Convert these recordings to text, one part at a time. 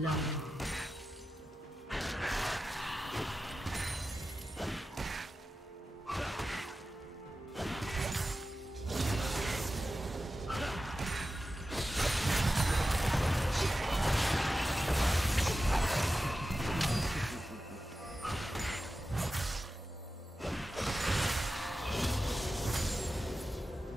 Blood.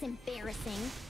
Was embarrassing.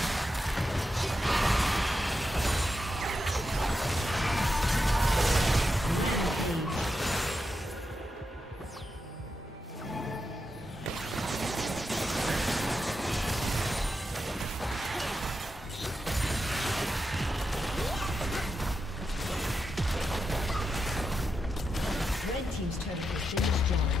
A summoner